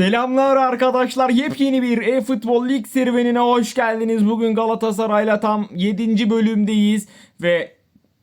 Selamlar arkadaşlar. Yepyeni bir e-futbol lig serüvenine hoş geldiniz. Bugün Galatasaray'la tam 7. bölümdeyiz ve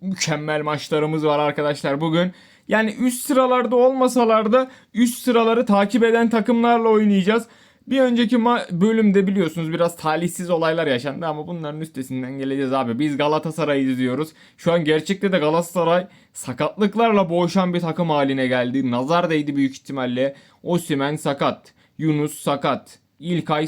mükemmel maçlarımız var arkadaşlar bugün. Yani üst sıralarda olmasalar da üst sıraları takip eden takımlarla oynayacağız. Bir önceki bölümde biliyorsunuz biraz talihsiz olaylar yaşandı ama bunların üstesinden geleceğiz abi. Biz Galatasaray'ı izliyoruz. Şu an gerçekte de Galatasaray sakatlıklarla boğuşan bir takım haline geldi. Nazar değdi büyük ihtimalle. Osimhen sakat. Yunus sakat. İlkay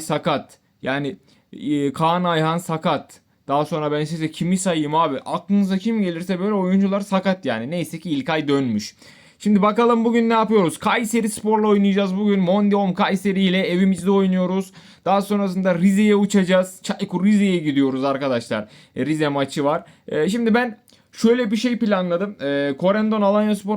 sakat. Yani e, Kaan Ayhan sakat. Daha sonra ben size kimi sayayım abi? Aklınıza kim gelirse böyle oyuncular sakat yani. Neyse ki İlkay dönmüş. Şimdi bakalım bugün ne yapıyoruz? Kayseri Spor'la oynayacağız bugün. Mondium Kayseri ile evimizde oynuyoruz. Daha sonrasında Rize'ye uçacağız. Çaykur Rize'ye gidiyoruz arkadaşlar. E, Rize maçı var. E, şimdi ben şöyle bir şey planladım. E, Korendon Alanya Spor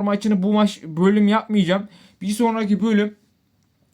maçını bu maç bölüm yapmayacağım. Bir sonraki bölüm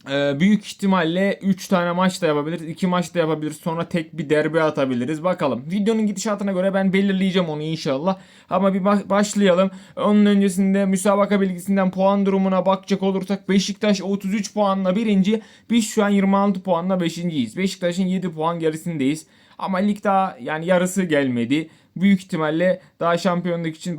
ee, büyük ihtimalle 3 tane maç da yapabiliriz. 2 maç da yapabiliriz. Sonra tek bir derbi atabiliriz. Bakalım. Videonun gidişatına göre ben belirleyeceğim onu inşallah. Ama bir ba- başlayalım. Onun öncesinde müsabaka bilgisinden puan durumuna bakacak olursak Beşiktaş 33 puanla birinci. Biz şu an 26 puanla beşinciyiz. Beşiktaş'ın 7 puan gerisindeyiz. Ama lig daha yani yarısı gelmedi. Büyük ihtimalle daha şampiyonluk için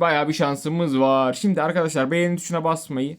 bayağı bir şansımız var. Şimdi arkadaşlar beğeni tuşuna basmayı,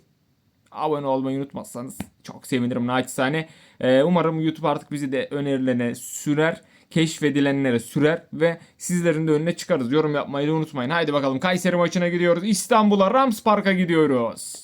abone olmayı unutmazsanız çok sevinirim naçizane. Ee, umarım YouTube artık bizi de önerilene sürer. Keşfedilenlere sürer ve sizlerin de önüne çıkarız. Yorum yapmayı da unutmayın. Haydi bakalım Kayseri maçına gidiyoruz. İstanbul'a Rams Park'a gidiyoruz.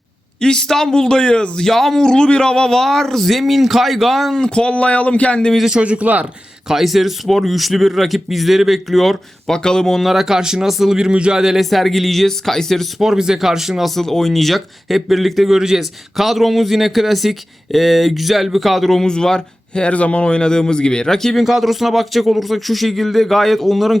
İstanbul'dayız. Yağmurlu bir hava var. Zemin kaygan. Kollayalım kendimizi çocuklar. Kayseri Spor güçlü bir rakip bizleri bekliyor. Bakalım onlara karşı nasıl bir mücadele sergileyeceğiz. Kayseri Spor bize karşı nasıl oynayacak. Hep birlikte göreceğiz. Kadromuz yine klasik. Ee, güzel bir kadromuz var. Her zaman oynadığımız gibi. Rakibin kadrosuna bakacak olursak şu şekilde gayet onların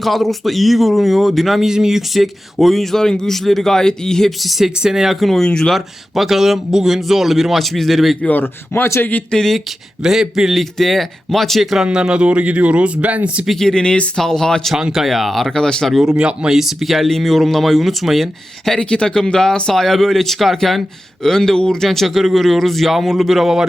kadrosu da iyi görünüyor. Dinamizmi yüksek. Oyuncuların güçleri gayet iyi. Hepsi 80'e yakın oyuncular. Bakalım bugün zorlu bir maç bizleri bekliyor. Maça git dedik ve hep birlikte maç ekranlarına doğru gidiyoruz. Ben spikeriniz Talha Çankaya. Arkadaşlar yorum yapmayı, spikerliğimi yorumlamayı unutmayın. Her iki takım da sahaya böyle çıkarken önde Uğurcan Çakır'ı görüyoruz. Yağmurlu bir hava var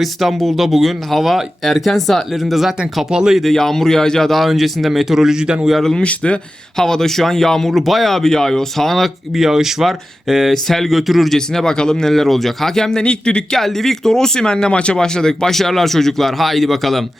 İstanbul'da bugün. Hava erken saatlerinde zaten kapalıydı. Yağmur yağacağı daha öncesinde meteorolojiden uyarılmıştı. Havada şu an yağmurlu bayağı bir yağıyor. Sağanak bir yağış var. Ee, sel götürürcesine bakalım neler olacak. Hakemden ilk düdük geldi. Victor Osimhen'le maça başladık. Başarılar çocuklar. Haydi bakalım.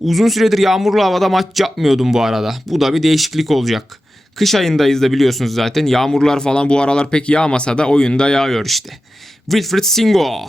Uzun süredir yağmurlu havada maç yapmıyordum bu arada. Bu da bir değişiklik olacak. Kış ayındayız da biliyorsunuz zaten. Yağmurlar falan bu aralar pek yağmasa da oyunda yağıyor işte. Wilfred Singo.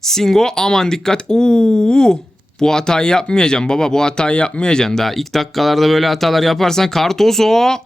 Singo aman dikkat. Uuu. Bu hatayı yapmayacağım baba. Bu hatayı yapmayacaksın daha. İlk dakikalarda böyle hatalar yaparsan Kartoso.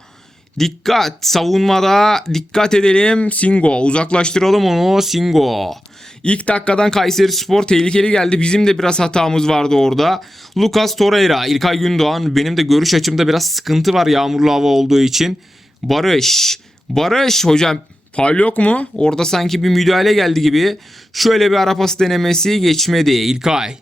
Dikkat. Savunmada dikkat edelim. Singo. Uzaklaştıralım onu. Singo. İlk dakikadan Kayseri Spor tehlikeli geldi. Bizim de biraz hatamız vardı orada. Lucas Torreira, İlkay Gündoğan. Benim de görüş açımda biraz sıkıntı var yağmurlu hava olduğu için. Barış. Barış hocam Faul yok mu? Orada sanki bir müdahale geldi gibi. Şöyle bir ara pas denemesi geçmedi. İlkay.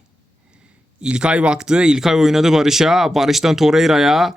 İlkay baktı. İlkay oynadı Barış'a. Barış'tan Torreira'ya.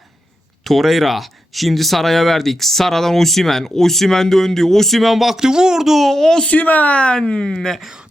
Torreira. Şimdi Sara'ya verdik. Sara'dan Osimen. Osimen döndü. Osimen baktı vurdu. Osimen.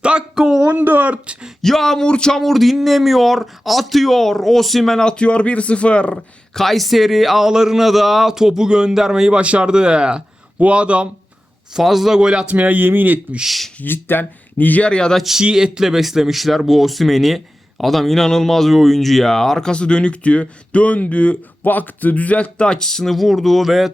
Dakika 14. Yağmur çamur dinlemiyor. Atıyor. Osimen atıyor 1-0. Kayseri ağlarına da topu göndermeyi başardı. Bu adam fazla gol atmaya yemin etmiş. Cidden Nijerya'da çiğ etle beslemişler bu Osimhen'i. Adam inanılmaz bir oyuncu ya. Arkası dönüktü. Döndü. Baktı. Düzeltti açısını vurdu ve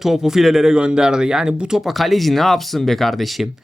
topu filelere gönderdi. Yani bu topa kaleci ne yapsın be kardeşim?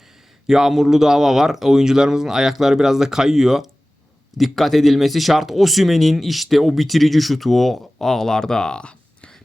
Yağmurlu da hava var. Oyuncularımızın ayakları biraz da kayıyor. Dikkat edilmesi şart. Osimhen'in işte o bitirici şutu o ağlarda.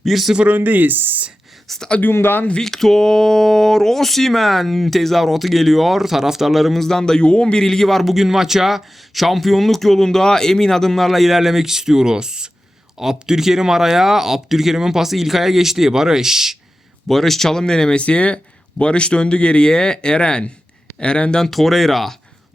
1-0 öndeyiz. Stadyumdan Victor Osimhen tezahüratı geliyor. Taraftarlarımızdan da yoğun bir ilgi var bugün maça. Şampiyonluk yolunda emin adımlarla ilerlemek istiyoruz. Abdülkerim araya. Abdülkerim'in pası İlkay'a geçti. Barış. Barış çalım denemesi. Barış döndü geriye. Eren. Eren'den Torreira.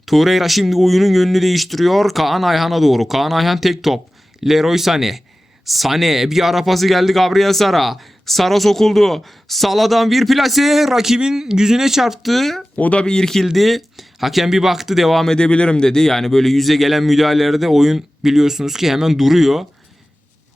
Torreira şimdi oyunun yönünü değiştiriyor. Kaan Ayhan'a doğru. Kaan Ayhan tek top. Leroy Sané. Sane bir ara pası geldi Gabriel Sara. Sara sokuldu. Sala'dan bir plase rakibin yüzüne çarptı. O da bir irkildi. Hakem bir baktı devam edebilirim dedi. Yani böyle yüze gelen müdahalelerde oyun biliyorsunuz ki hemen duruyor.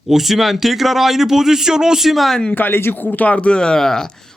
Osimen tekrar aynı pozisyon Osimen kaleci kurtardı.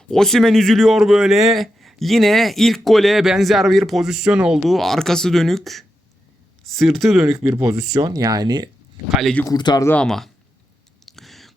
Osimen üzülüyor böyle. Yine ilk gole benzer bir pozisyon oldu. Arkası dönük. Sırtı dönük bir pozisyon. Yani kaleci kurtardı ama.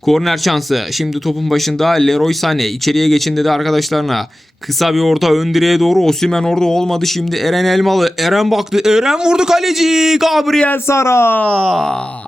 Korner şansı. Şimdi topun başında Leroy Sané içeriye geçin dedi arkadaşlarına. Kısa bir orta ön direğe doğru Osimen orada olmadı. Şimdi Eren Elmalı. Eren baktı. Eren vurdu kaleci. Gabriel Sara.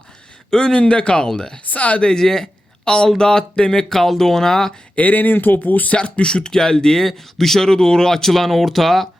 Önünde kaldı. Sadece aldı at demek kaldı ona. Eren'in topu sert bir şut geldi. Dışarı doğru açılan orta.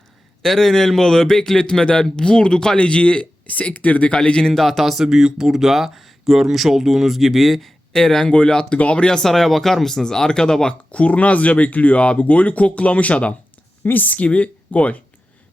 Eren Elmalı bekletmeden vurdu kaleciyi sektirdi. Kalecinin de hatası büyük burada. Görmüş olduğunuz gibi Eren golü attı. Gabriel Saray'a bakar mısınız? Arkada bak. Kurnazca bekliyor abi. Golü koklamış adam. Mis gibi gol.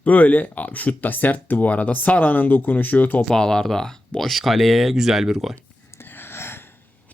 Böyle abi şut da sertti bu arada. Sara'nın dokunuşu top ağlarda. Boş kaleye güzel bir gol.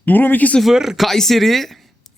Durum 2-0. Kayseri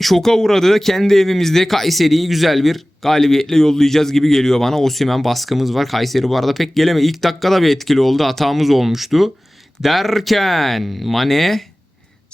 şoka uğradı. Kendi evimizde Kayseri'yi güzel bir galibiyetle yollayacağız gibi geliyor bana. Osimen baskımız var. Kayseri bu arada pek geleme. İlk dakikada bir etkili oldu. Hatamız olmuştu. Derken Mane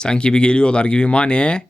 sanki bir geliyorlar gibi Mane.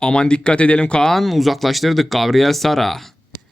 Aman dikkat edelim Kaan. Uzaklaştırdık Gabriel Sara.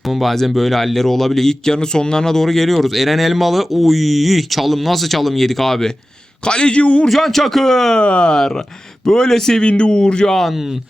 Bazen böyle halleri olabiliyor. İlk yarının sonlarına doğru geliyoruz. Eren Elmalı. Uy çalım nasıl çalım yedik abi. Kaleci Uğurcan Çakır. Böyle sevindi Uğurcan.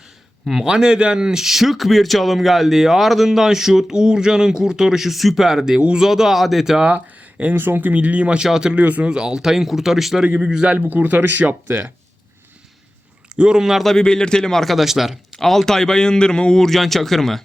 Mane'den şık bir çalım geldi. Ardından şut. Uğurcan'ın kurtarışı süperdi. Uzadı adeta. En sonki milli maçı hatırlıyorsunuz. Altay'ın kurtarışları gibi güzel bir kurtarış yaptı. Yorumlarda bir belirtelim arkadaşlar. Altay Bayındır mı Uğurcan Çakır mı?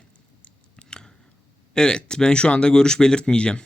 Evet ben şu anda görüş belirtmeyeceğim.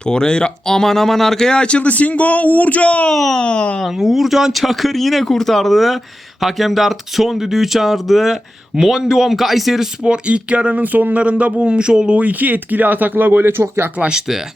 Torreira aman aman arkaya açıldı Singo Uğurcan. Uğurcan Çakır yine kurtardı. Hakem de artık son düdüğü çağırdı. Mondium Kayseri Spor ilk yarının sonlarında bulmuş olduğu iki etkili atakla gole çok yaklaştı.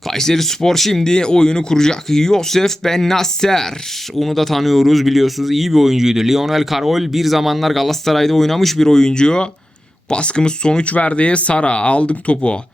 Kayseri Spor şimdi oyunu kuracak. Yosef Ben Nasser. Onu da tanıyoruz biliyorsunuz. İyi bir oyuncuydu. Lionel Carol bir zamanlar Galatasaray'da oynamış bir oyuncu. Baskımız sonuç verdi. Sara aldık topu.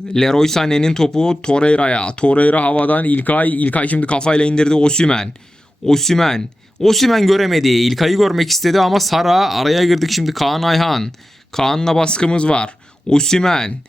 Leroy Sané'nin topu Torreira'ya. Torreira havadan İlkay. İlkay şimdi kafayla indirdi Osimen. Osimen. Osimen göremedi. İlkay'ı görmek istedi ama Sara araya girdik şimdi Kaan Ayhan. Kaan'la baskımız var. Osimen.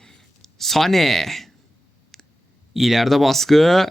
Sane. İleride baskı.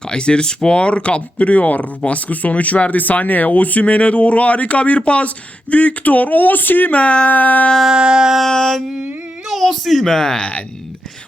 Kayseri Spor kaptırıyor. Baskı sonuç verdi Sane. Osimen'e doğru harika bir pas. Victor Osimen. Osimen.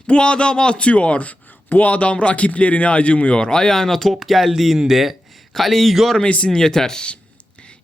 Bu adam atıyor. Bu adam rakiplerine acımıyor. Ayağına top geldiğinde kaleyi görmesin yeter.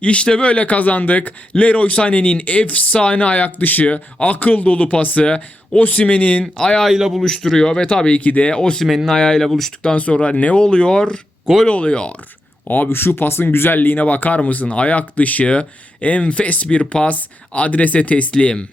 İşte böyle kazandık. Leroy Sané'nin efsane ayak dışı, akıl dolu pası Osimen'in ayağıyla buluşturuyor ve tabii ki de Osimen'in ayağıyla buluştuktan sonra ne oluyor? Gol oluyor. Abi şu pasın güzelliğine bakar mısın? Ayak dışı, enfes bir pas, adrese teslim.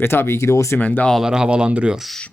Ve tabii ki de Osimen de ağları havalandırıyor.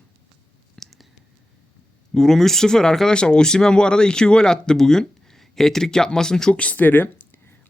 Durum 3-0 arkadaşlar. Osimen bu arada 2 gol attı bugün. Hat-trick yapmasını çok isterim.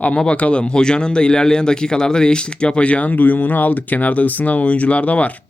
Ama bakalım hocanın da ilerleyen dakikalarda değişiklik yapacağını duyumunu aldık. Kenarda ısınan oyuncular da var.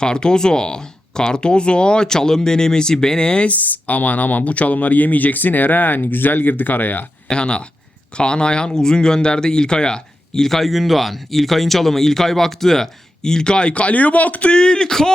Cartozo. Cartozo çalım denemesi Benes. Aman aman bu çalımları yemeyeceksin Eren. Güzel girdik araya. Ayhan'a. Kaan Ayhan uzun gönderdi İlkay'a. İlkay Gündoğan. İlkay'ın çalımı. İlkay baktı. İlkay kaleye baktı. İlkay.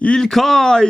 İlkay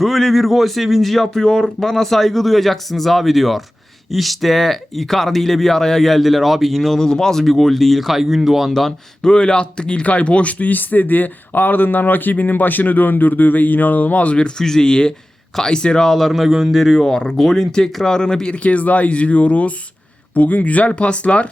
böyle bir gol sevinci yapıyor. Bana saygı duyacaksınız abi diyor. İşte Icardi ile bir araya geldiler. Abi inanılmaz bir gol değil İlkay Gündoğan'dan. Böyle attık İlkay boştu istedi. Ardından rakibinin başını döndürdü ve inanılmaz bir füzeyi Kayseri ağlarına gönderiyor. Golün tekrarını bir kez daha izliyoruz. Bugün güzel paslar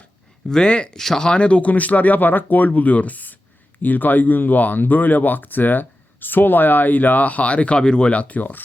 ve şahane dokunuşlar yaparak gol buluyoruz. İlkay Gündoğan böyle baktı. Sol ayağıyla harika bir gol atıyor.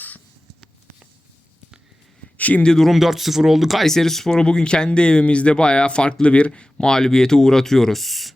Şimdi durum 4-0 oldu. Kayseri Spor'u bugün kendi evimizde bayağı farklı bir mağlubiyete uğratıyoruz.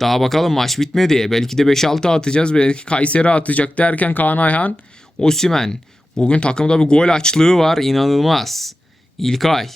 Daha bakalım maç bitmedi. Belki de 5-6 atacağız. Belki Kayseri atacak derken Kaan Ayhan, Osimen. Bugün takımda bir gol açlığı var. İnanılmaz. İlkay.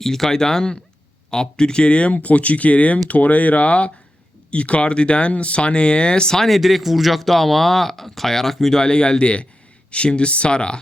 İlkay'dan Abdülkerim, Poçikerim, Torreira, Icardi'den Sane'ye. Sane direkt vuracaktı ama kayarak müdahale geldi. Şimdi Sara.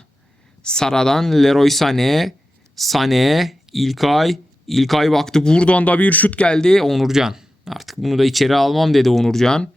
Sara'dan Leroy Sané. Sané, İlkay. İlkay baktı. Buradan da bir şut geldi. Onurcan. Artık bunu da içeri almam dedi Onurcan.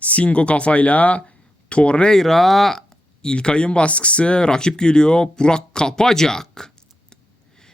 Singo kafayla. Torreira. İlkay'ın baskısı. Rakip geliyor. Burak kapacak.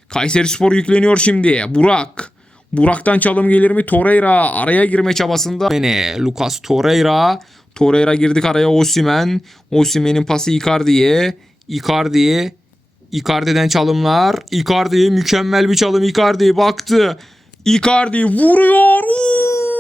Kayseri Spor yükleniyor şimdi. Burak. Burak'tan çalım gelir mi? Torreira araya girme çabasında. Mene, Lucas Torreira. Torreira girdik araya Osimen. Osimen'in pası Icardi'ye. Icardi. Icardi'den çalımlar. Icardi mükemmel bir çalım. Icardi baktı. Icardi vuruyor. Uuu!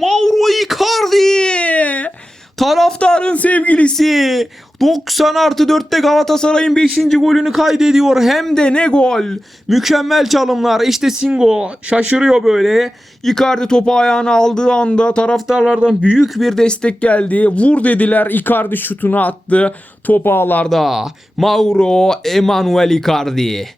Mauro Icardi. Taraftarın sevgilisi. 90 artı 4'te Galatasaray'ın 5. golünü kaydediyor. Hem de ne gol. Mükemmel çalımlar. İşte Singo şaşırıyor böyle. Icardi topu ayağına aldığı anda taraftarlardan büyük bir destek geldi. Vur dediler. Icardi şutunu attı. Top ağlarda. Mauro Emanuel Icardi.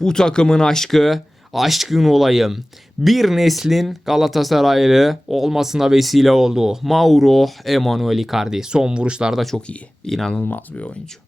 Bu takımın aşkı. Aşkın olayım. Bir neslin Galatasaraylı olmasına vesile oldu. Mauro Emanuel Icardi. Son vuruşlarda çok iyi. İnanılmaz bir oyuncu.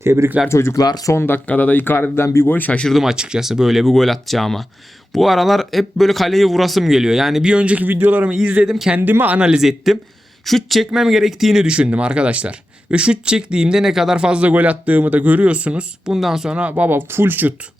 Tebrikler çocuklar. Son dakikada da Icardi'den bir gol şaşırdım açıkçası böyle bir gol atacağıma. Bu aralar hep böyle kaleyi vurasım geliyor. Yani bir önceki videolarımı izledim kendimi analiz ettim. Şut çekmem gerektiğini düşündüm arkadaşlar. Ve şut çektiğimde ne kadar fazla gol attığımı da görüyorsunuz. Bundan sonra baba full şut.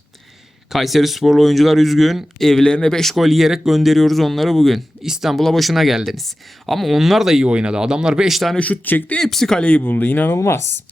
Kayseri sporlu oyuncular üzgün. Evlerine 5 gol yiyerek gönderiyoruz onları bugün. İstanbul'a başına geldiniz. Ama onlar da iyi oynadı. Adamlar 5 tane şut çekti. Hepsi kaleyi buldu. İnanılmaz.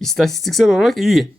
İstatistiksel olarak iyi.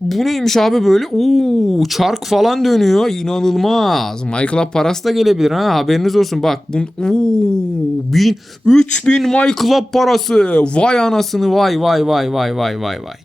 Bu neymiş abi böyle? Oo, çark falan dönüyor. İnanılmaz. Michael'a parası da gelebilir ha. Haberiniz olsun. Bak bu oo, bin, 3000 Michael'a parası. Vay anasını vay vay vay vay vay vay vay.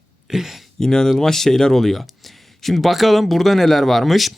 İnanılmaz şeyler oluyor. Şimdi bakalım burada neler varmış.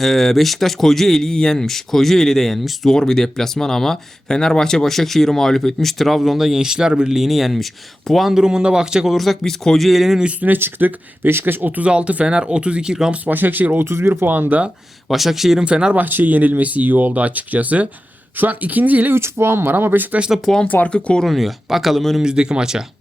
Ee, Beşiktaş Kocaeli'yi yenmiş. Kocaeli de yenmiş. Zor bir deplasman ama Fenerbahçe Başakşehir'i mağlup etmiş. Trabzon'da Gençler Birliği'ni yenmiş. Puan durumunda bakacak olursak biz Kocaeli'nin üstüne çıktık. Beşiktaş 36, Fener 32, Rams Başakşehir 31 puanda. Başakşehir'in Fenerbahçe'ye yenilmesi iyi oldu açıkçası. Şu an ikinci ile 3 puan var ama Beşiktaş'ta puan farkı korunuyor. Bakalım önümüzdeki maça.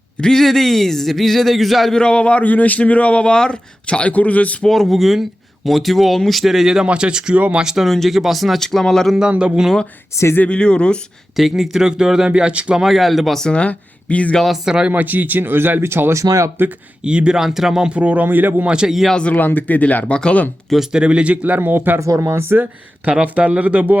Rize'deyiz. Rize'de güzel bir hava var. Güneşli bir hava var. Çaykur Rizespor bugün motive olmuş derecede maça çıkıyor. Maçtan önceki basın açıklamalarından da bunu sezebiliyoruz. Teknik direktörden bir açıklama geldi basına. Biz Galatasaray maçı için özel bir çalışma yaptık. İyi bir antrenman programı ile bu maça iyi hazırlandık dediler. Bakalım gösterebilecekler mi o performansı? Taraftarları da bu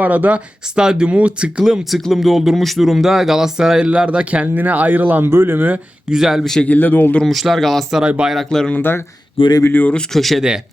arada stadyumu tıklım tıklım doldurmuş durumda. Galatasaraylılar da kendine ayrılan bölümü güzel bir şekilde doldurmuşlar. Galatasaray bayraklarını da görebiliyoruz köşede.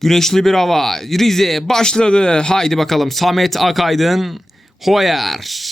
Güneşli bir hava. Rize başladı. Haydi bakalım Samet Akaydın. Hoyer.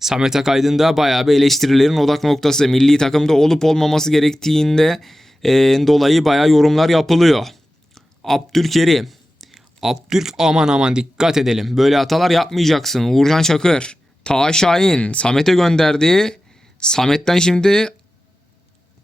Samet Akaydın da bayağı bir eleştirilerin odak noktası. Milli takımda olup olmaması gerektiğinde e, dolayı bayağı yorumlar yapılıyor. Abdülkerim. Abdülk aman aman dikkat edelim. Böyle hatalar yapmayacaksın. Uğurcan Çakır. Taha Şahin. Samet'e gönderdi. Samet'ten şimdi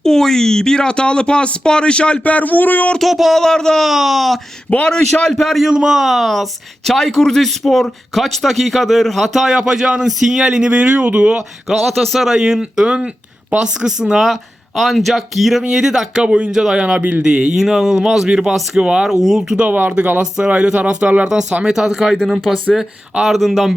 Oy bir hatalı pas Barış Alper vuruyor top ağlarda. Barış Alper Yılmaz. Çaykur Rizespor kaç dakikadır hata yapacağının sinyalini veriyordu. Galatasaray'ın ön baskısına ancak 27 dakika boyunca dayanabildi. İnanılmaz bir baskı var. Uğultu da vardı Galatasaraylı taraftarlardan. Samet Akaydın'ın pası. Ardından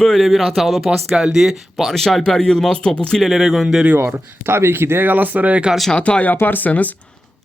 böyle bir hatalı pas geldi. Barış Alper Yılmaz topu filelere gönderiyor. Tabii ki de Galatasaray'a karşı hata yaparsanız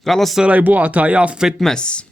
Galatasaray bu hatayı affetmez.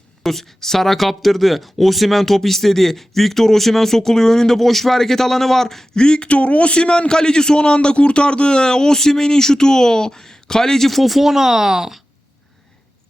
Sara kaptırdı. Osimen top istedi. Victor Osimen sokuluyor. Önünde boş bir hareket alanı var. Victor Osimen kaleci son anda kurtardı. Osimen'in şutu. Kaleci Fofona.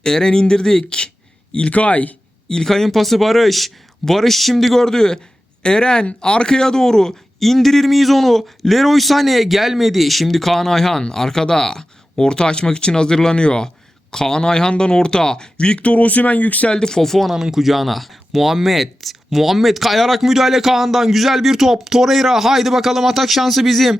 Eren indirdik. İlkay. İlkay'ın pası Barış. Barış şimdi gördü. Eren arkaya doğru. İndirir miyiz onu? Leroy Sané gelmedi. Şimdi Kaan Ayhan arkada. Orta açmak için hazırlanıyor. Kaan Ayhan'dan orta. Victor Osimhen yükseldi Fofona'nın kucağına. Muhammed. Muhammed kayarak müdahale Kaan'dan. Güzel bir top. Torreira. Haydi bakalım atak şansı bizim.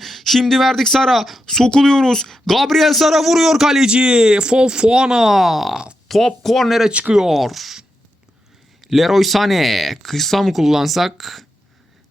Şimdi verdik Sara. Sokuluyoruz. Gabriel Sara vuruyor kaleci. Fofana. Top kornere çıkıyor. Leroy Sané. Kısa mı kullansak?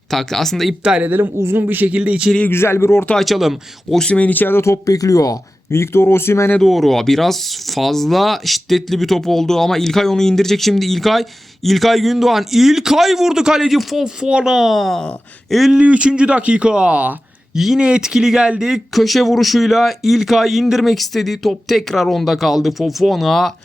Tak aslında iptal edelim. Uzun bir şekilde içeriye güzel bir orta açalım. Osimhen içeride top bekliyor. Victor Osimhen'e doğru. Biraz fazla şiddetli bir top oldu ama İlkay onu indirecek şimdi İlkay. İlkay Gündoğan. İlkay vurdu kaleci Fofana. 53. dakika. Yine etkili geldi. Köşe vuruşuyla İlkay indirmek istedi. Top tekrar onda kaldı. Fofana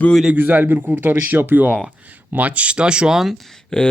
böyle güzel bir kurtarış yapıyor. Maçta şu an e,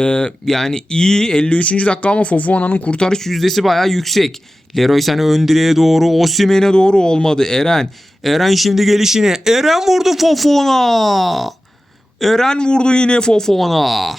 yani iyi 53. dakika ama Fofana'nın kurtarış yüzdesi bayağı yüksek. Leroy Sané ön direğe doğru Osimhen'e doğru olmadı Eren. Eren şimdi gelişine. Eren vurdu Fofana. Eren vurdu yine Fofana.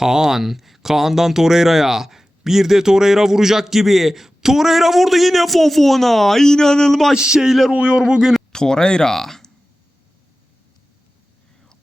Kaan. Kaan'dan Torreira'ya. Bir de Torreira vuracak gibi. Torreira vurdu yine Fofana. İnanılmaz şeyler oluyor bugün. Torreira.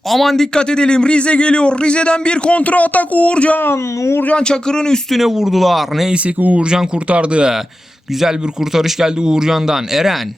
Aman dikkat edelim Rize geliyor. Rize'den bir kontra atak Uğurcan. Uğurcan Çakır'ın üstüne vurdular. Neyse ki Uğurcan kurtardı. Güzel bir kurtarış geldi Uğurcan'dan. Eren.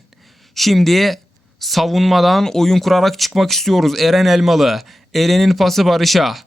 Şimdi savunmadan oyun kurarak çıkmak istiyoruz. Eren Elmalı. Eren'in pası Barış'a.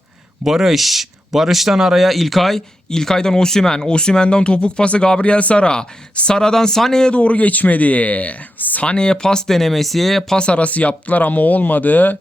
Barış. Barış'tan araya İlkay. İlkay'dan Osimhen. Osimhen'den topuk pası Gabriel Sara. Sara'dan Sane'ye doğru geçmedi. Sane'ye pas denemesi. Pas arası yaptılar ama olmadı.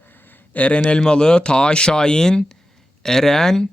Eren Elmalı, Taha Şahin, Eren.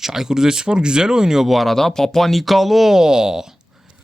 Çaykur Rizespor güzel oynuyor bu arada. Papa Nikolo.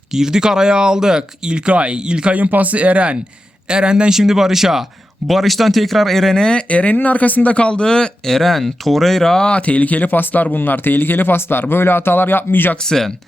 Girdik araya aldık. İlkay. İlkay'ın pası Eren. Eren'den şimdi Barış'a. Barış'tan tekrar Eren'e. Eren'in arkasında kaldı. Eren, Torreira. Tehlikeli paslar bunlar. Tehlikeli paslar. Böyle hatalar yapmayacaksın.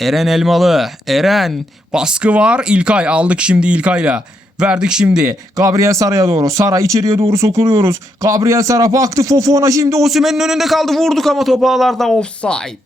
Eren Elmalı. Eren. Baskı var. İlkay. Aldık şimdi İlkay'la. Verdik şimdi. Gabriel Sara'ya doğru. Sara içeriye doğru sokuluyoruz. Gabriel Sara baktı Fofona şimdi Osimhen'in önünde kaldı. Vurduk ama top ağlarda offside.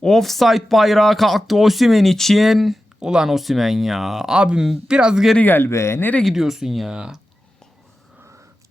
Offside bayrağı kalktı Osimhen için. Ulan Osimhen ya. Abim biraz geri gel be. Nereye gidiyorsun ya?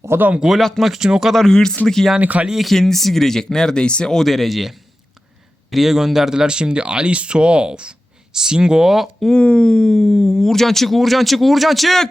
Adam gol atmak için o kadar hırslı ki yani kaleye kendisi girecek. Neredeyse o derece. Geriye gönderdiler şimdi Ali Sof. Singo. Uuu, Uğurcan çık, Uğurcan çık, Uğurcan çık.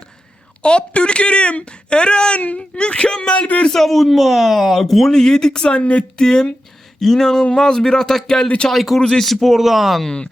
Abdülkerim, Eren mükemmel bir savunma. Golü yedik zannettim. İnanılmaz bir atak geldi Çaykur Rizespor'dan.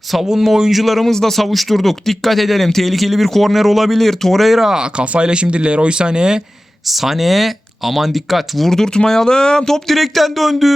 Savunma oyuncularımızla savuşturduk. Dikkat edelim. Tehlikeli bir korner olabilir. Torreira kafayla şimdi Leroy Sané. Sané aman dikkat vurdurtmayalım. Top direkten döndü.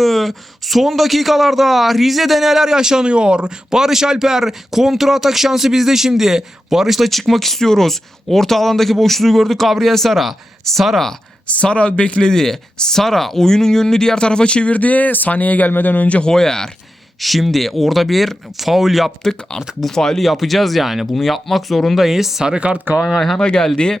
Son dakikalarda Rize'de neler yaşanıyor? Barış Alper kontra atak şansı bizde şimdi. Barış'la çıkmak istiyoruz. Orta alandaki boşluğu gördük Gabriel Sara. Sara Sara bekledi. Sara oyunun yönünü diğer tarafa çevirdi. Sané'ye gelmeden önce Hoyer. Şimdi orada bir faul yaptık. Artık bu faulü yapacağız yani. Bunu yapmak zorundayız. Sarı kart Kaan Ayhan'a geldi.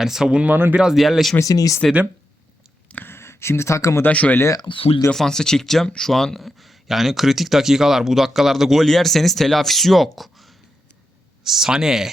Yani savunmanın biraz yerleşmesini istedim. Şimdi takımı da şöyle full defansa çekeceğim. Şu an yani kritik dakikalar. Bu dakikalarda gol yerseniz telafisi yok. Sane.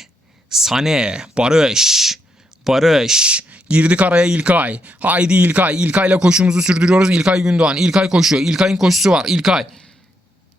Sane. Barış. Barış. Girdik araya İlkay. Haydi İlkay. İlkay'la koşumuzu sürdürüyoruz. İlkay Gündoğan. İlkay koşuyor. İlkay'ın koşusu var. İlkay.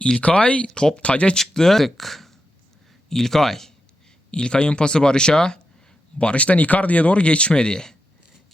İlkay top taca çıktı. İlkay. İlkay'ın pası Barış'a. Barış'tan Icardi'ye doğru geçmedi.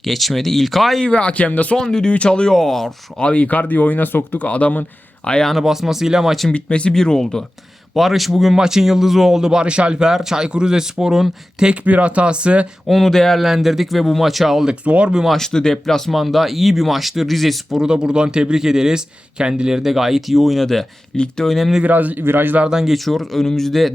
Geçmedi. İlkay ve hakem de son düdüğü çalıyor. Abi Icardi'yi oyuna soktuk. Adamın ayağını basmasıyla maçın bitmesi bir oldu. Barış bugün maçın yıldızı oldu. Barış Alper, Çaykur Rizespor'un tek bir hatası. Onu değerlendirdik ve bu maçı aldık. Zor bir maçtı deplasmanda. iyi bir maçtı. Rizespor'u da buradan tebrik ederiz. Kendileri de gayet iyi oynadı. Ligde önemli viraj, virajlardan geçiyoruz. Önümüzde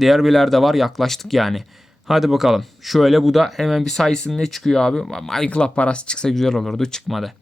derbiler de var. Yaklaştık yani. Hadi bakalım. Şöyle bu da hemen bir sayısın ne çıkıyor abi? Minecraft parası çıksa güzel olurdu. Çıkmadı.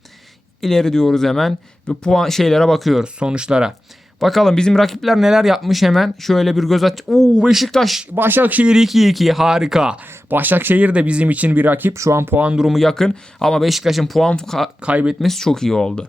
İleri diyoruz hemen. Bir puan şeylere bakıyoruz. Sonuçlara. Bakalım bizim rakipler neler yapmış hemen. Şöyle bir göz aç. Oo Beşiktaş Başakşehir 2-2 harika. Başakşehir de bizim için bir rakip. Şu an puan durumu yakın. Ama Beşiktaş'ın puan ka- kaybetmesi çok iyi oldu.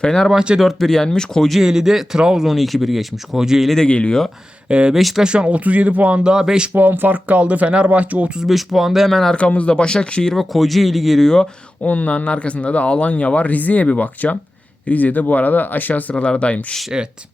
Fenerbahçe 4-1 yenmiş. Kocaeli de Trabzon'u 2-1 geçmiş. Kocaeli de geliyor. Ee, Beşiktaş şu an 37 puanda. 5 puan fark kaldı. Fenerbahçe 35 puanda. Hemen arkamızda Başakşehir ve Kocaeli geliyor. Onların arkasında da Alanya var. Rize'ye bir bakacağım. Rize'de bu arada aşağı sıralardaymış. Evet.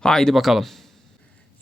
Haydi bakalım.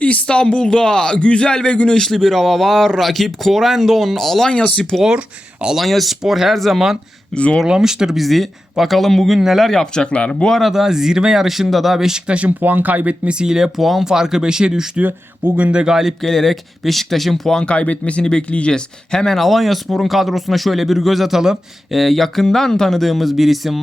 İstanbul'da güzel ve güneşli bir hava var. Rakip Korendon Alanya Spor. Alanya Spor her zaman zorlamıştır bizi. Bakalım bugün neler yapacaklar. Bu arada zirve yarışında da Beşiktaş'ın puan kaybetmesiyle puan farkı 5'e düştü. Bugün de galip gelerek Beşiktaş'ın puan kaybetmesini bekleyeceğiz. Hemen Alanya Spor'un kadrosuna şöyle bir göz atalım. Ee, yakından tanıdığımız bir isim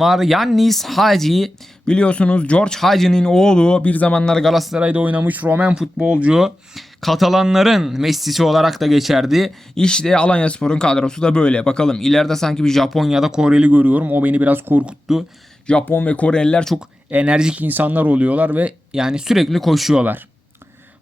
var. Yannis Hagi. Biliyorsunuz George Hagi'nin oğlu bir zamanlar Galatasaray'da oynamış Roman futbolcu. Katalanların Messi'si olarak da geçerdi. İşte Alanya Spor'un kadrosu da böyle. Bakalım ileride sanki bir Japonya'da Koreli görüyorum. O beni biraz korkuttu. Japon ve Koreliler çok enerjik insanlar oluyorlar ve yani sürekli koşuyorlar.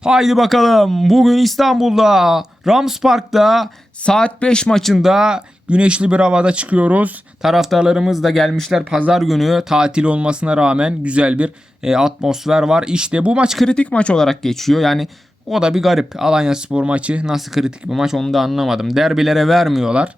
Haydi bakalım bugün İstanbul'da Rams Park'ta saat 5 maçında güneşli bir havada çıkıyoruz. Taraftarlarımız da gelmişler pazar günü tatil olmasına rağmen güzel bir e, atmosfer var. İşte bu maç kritik maç olarak geçiyor. Yani o da bir garip. Alanya Spor maçı nasıl kritik bir maç onu da anlamadım. Derbilere vermiyorlar.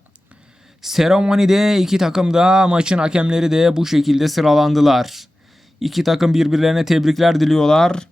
Seremonide iki takım da maçın hakemleri de bu şekilde sıralandılar. İki takım birbirlerine tebrikler diliyorlar.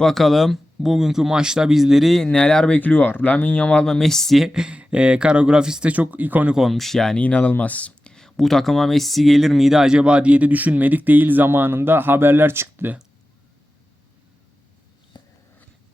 Bakalım bugünkü maçta bizleri neler bekliyor. Lamine Yamal ve Messi e, koreografisi de çok ikonik olmuş yani inanılmaz. Bu takıma Messi gelir miydi acaba diye de düşünmedik değil zamanında haberler çıktı.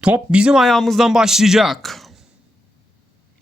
Top bizim ayağımızdan başlayacak.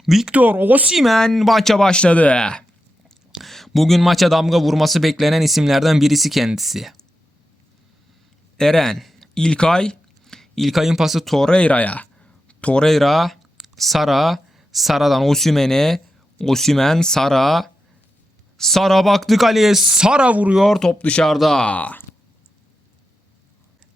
Victor Osimhen maça başladı. Bugün maça damga vurması beklenen isimlerden birisi kendisi. Eren, İlkay, İlkay'ın pası Torreira'ya. Torreira, Sara, Sara'dan Osimhen'e, Osimhen, Sara. Sara baktı kaleye, Sara vuruyor top dışarıda.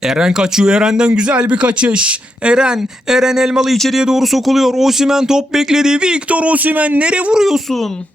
Eren kaçıyor. Eren'den güzel bir kaçış. Eren, Eren Elmalı içeriye doğru sokuluyor. Osimhen top bekledi. Victor Osimhen nereye vuruyorsun?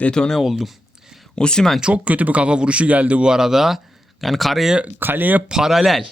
Detone oldum. Osimhen çok kötü bir kafa vuruşu geldi bu arada. Yani kaleye, kaleye paralel.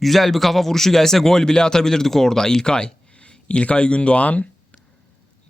Güzel bir kafa vuruşu gelse gol bile atabilirdik orada. İlkay. İlkay Gündoğan.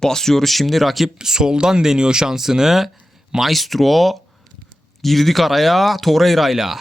Basıyoruz şimdi rakip soldan deniyor şansını. Maestro. Girdik araya Torreira'yla.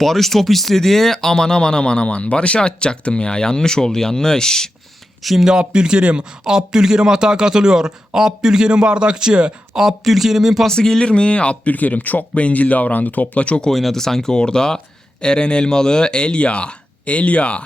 Barış top istedi. Aman aman aman aman. Barış'a atacaktım ya. Yanlış oldu yanlış. Şimdi Abdülkerim. Abdülkerim hata katılıyor. Abdülkerim bardakçı. Abdülkerim'in pası gelir mi? Abdülkerim çok bencil davrandı. Topla çok oynadı sanki orada. Eren Elmalı. Elia. Elia.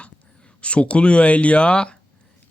Sokuluyor Elia.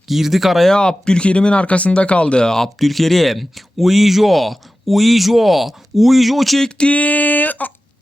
Girdik araya Abdülkerim'in arkasında kaldı. Abdülkerim. Uijo. Uijo. Uijo çekti.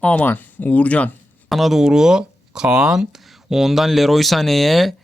Aman Uğurcan. Ana doğru. Kaan. Ondan Leroy Sané'ye.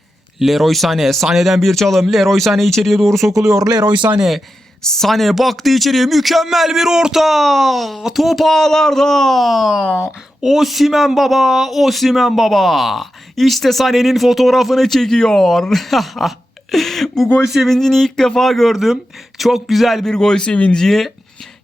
Leroy Sané. Sané'den bir çalım. Leroy Sané içeriye doğru sokuluyor. Leroy Sané. Sané baktı içeriye. Mükemmel bir orta. Top ağlarda. Osimen baba. Osimen baba. İşte Sané'nin fotoğrafını çekiyor. Bu gol sevincini ilk defa gördüm. Çok güzel bir gol sevinci.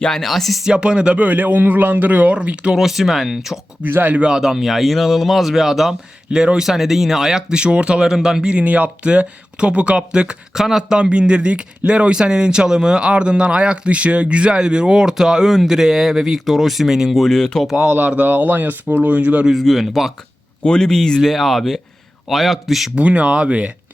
Yani asist yapanı da böyle onurlandırıyor. Victor Osimhen çok güzel bir adam ya. İnanılmaz bir adam. Leroy Sané de yine ayak dışı ortalarından birini yaptı. Topu kaptık. Kanattan bindirdik. Leroy Sané'nin çalımı ardından ayak dışı güzel bir orta ön direğe ve Victor Osimhen'in golü. Top ağlarda. Alanya sporlu oyuncular üzgün. Bak golü bir izle abi. Ayak dışı bu ne abi?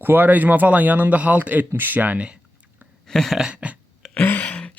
Kuarejma falan yanında halt etmiş yani.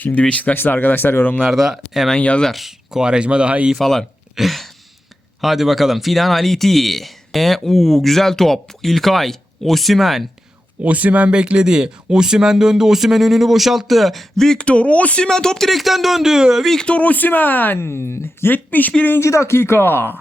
Şimdi Beşiktaşlı arkadaşlar yorumlarda hemen yazar. Kuarejma daha iyi falan. Hadi bakalım. Fidan Haliti. E, uu, güzel top. İlkay. Osimen. Osimen bekledi. Osimen döndü. Osimen önünü boşalttı. Victor Osimen top direkten döndü. Victor Osimen. 71. dakika.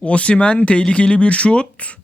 Osimen tehlikeli bir şut.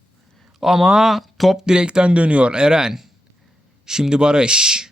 Ama top direkten dönüyor. Eren. Şimdi Barış.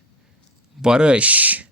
Barış.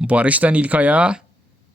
Barış'tan İlkay'a.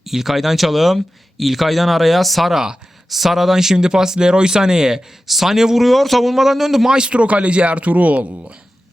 İlkay'dan çalım. İlkay'dan araya Sara. Sara'dan şimdi pas Leroy Sané'ye. Sané vuruyor. Savunmadan döndü. Maestro kaleci Ertuğrul.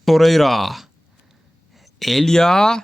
Torreira. Elia.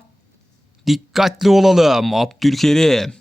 Dikkatli olalım. Abdülkerim.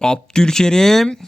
Abdülkerim.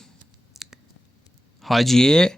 Hacı.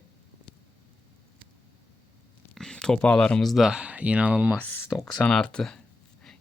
Top ağlarımızda. inanılmaz. 90 artı.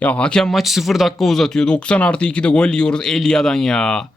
Ya hakem maç 0 dakika uzatıyor. 90 artı 2'de gol yiyoruz Elia'dan ya.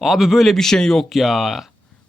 Abi böyle bir şey yok ya.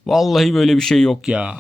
Vallahi böyle bir şey yok ya.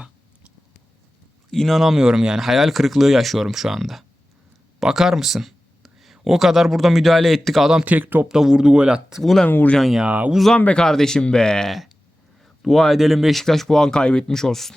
İnanamıyorum yani. Hayal kırıklığı yaşıyorum şu anda. Bakar mısın? O kadar burada müdahale ettik. Adam tek topta vurdu gol attı. Ulan Uğurcan ya. Uzan be kardeşim be. Dua edelim Beşiktaş puan kaybetmiş olsun.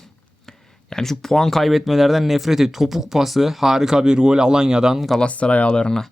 Yani şu puan kaybetmelerden nefret et. Topuk pası harika bir gol Alanya'dan Galatasaray ağlarına.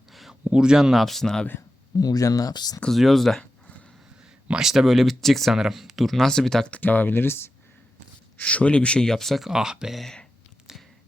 Uğurcan ne yapsın abi? Uğurcan ne yapsın? Kızıyoruz da. Maçta böyle bitecek sanırım. Dur nasıl bir taktik yapabiliriz? Şöyle bir şey yapsak ah be.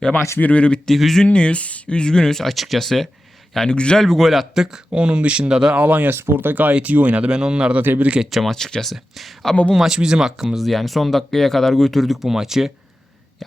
Ve maç 1-1 bitti. Hüzünlüyüz. Üzgünüz açıkçası. Yani güzel bir gol attık. Onun dışında da Alanya Spor'da gayet iyi oynadı. Ben onları da tebrik edeceğim açıkçası. Ama bu maç bizim hakkımızdı yani. Son dakikaya kadar götürdük bu maçı.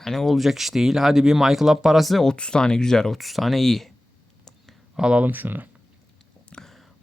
Yani olacak iş değil. Hadi bir Michael Up parası 30 tane güzel. 30 tane iyi. Alalım şunu.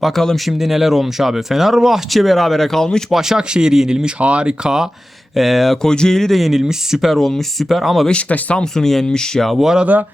Bakalım şimdi neler olmuş abi. Fenerbahçe berabere kalmış. Başakşehir yenilmiş. Harika. Ee, Kocaeli de yenilmiş. Süper olmuş. Süper. Ama Beşiktaş Samsun'u yenmiş ya. Bu arada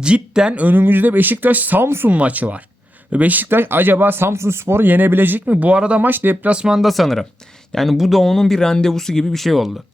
cidden önümüzde Beşiktaş Samsun maçı var. Beşiktaş acaba Samsun Spor'u yenebilecek mi? Bu arada maç deplasmanda sanırım. Yani bu da onun bir randevusu gibi bir şey oldu.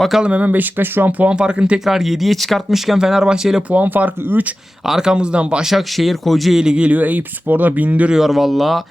Bakalım hemen Beşiktaş şu an puan farkını tekrar 7'ye çıkartmışken Fenerbahçe ile puan farkı 3. Arkamızdan Başakşehir Kocaeli geliyor. Eyüp Spor'da bindiriyor valla.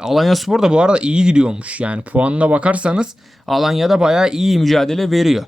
Alanya Spor da bu arada iyi gidiyormuş. Yani puanına bakarsanız Alanya'da bayağı iyi mücadele veriyor.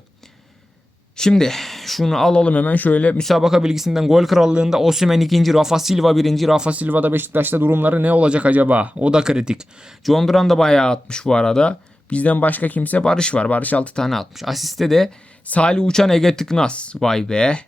Şimdi şunu alalım hemen şöyle müsabaka bilgisinden gol krallığında Osimhen ikinci, Rafa Silva birinci. Rafa Silva'da Beşiktaş'ta durumları ne olacak acaba? O da kritik. John Duran da bayağı atmış bu arada. Bizden başka kimse Barış var. Barış 6 tane atmış. Asiste de Salih Uçan Ege Tıknaz. Vay be.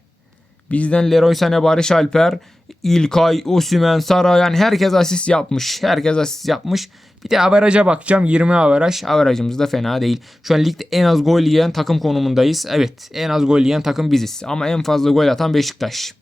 Bizden Leroy Sané, Barış Alper, İlkay, Osimhen, Sara yani herkes asist yapmış. Herkes asist yapmış. Bir de averaja bakacağım. 20 averaj. Averajımız da fena değil. Şu an ligde en az gol yiyen takım konumundayız. Evet en az gol yiyen takım biziz. Ama en fazla gol atan Beşiktaş.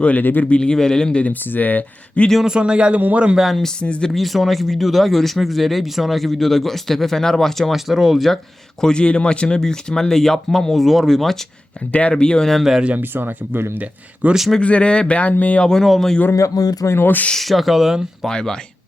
Böyle de bir bilgi verelim dedim size. Videonun sonuna geldim. Umarım beğenmişsinizdir. Bir sonraki videoda görüşmek üzere. Bir sonraki videoda Göztepe Fenerbahçe maçları olacak. Kocaeli maçını büyük ihtimalle yapmam. O zor bir maç. Yani derbiye önem vereceğim bir sonraki bölümde. Görüşmek üzere. Beğenmeyi, abone olmayı, yorum yapmayı unutmayın. Hoşçakalın. Bay bay.